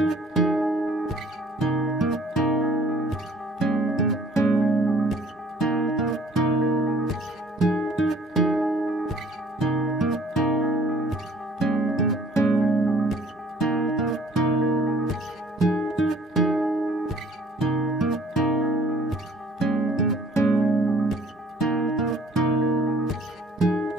Música